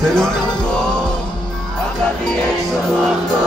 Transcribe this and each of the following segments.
Θέλω να βγω. Απ' τα διέξοδο αυτό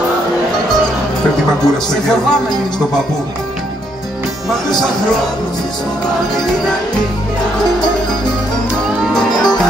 Φέρ' την παγκούρα στο χέρι, στον παππού. Μα τους ανθρώπους τους φοβάμαι την αλήθεια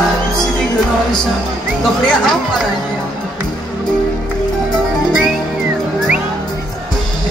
Άνοιξη την γνώρισα Το φρία, α, Παναγία.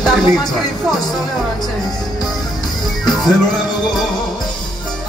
Θα απομακρυνθώ, στο λέω να ξέρεις. Θέλω να βγω.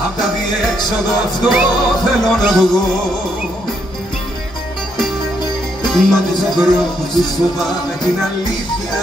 Απ' τα διέξοδο αυτό θέλω να βγω Μα τους ανθρώπους τους φοβάμαι την αλήθεια.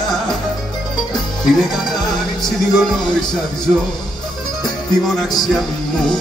Την εγκατάλειψη την γνώρισα τη ζω. Τη μοναξιά μου.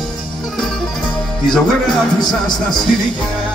Τη ζωγράφισα στα στυλικιά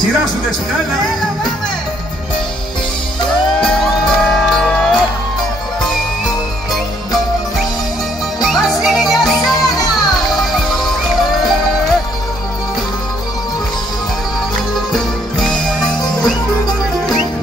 Σειρά σου δεσπιάλα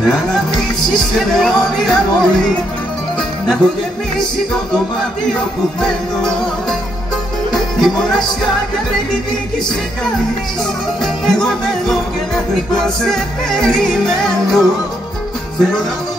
Με αναπτύξεις και με όνειρα πολύ Να το γεμίσει το δωμάτιο που θέλω. Τη μοναξιά και δεν την νίκησε κανείς Εγώ είμαι εδώ και να σε περιμένω. Θέλω να βγω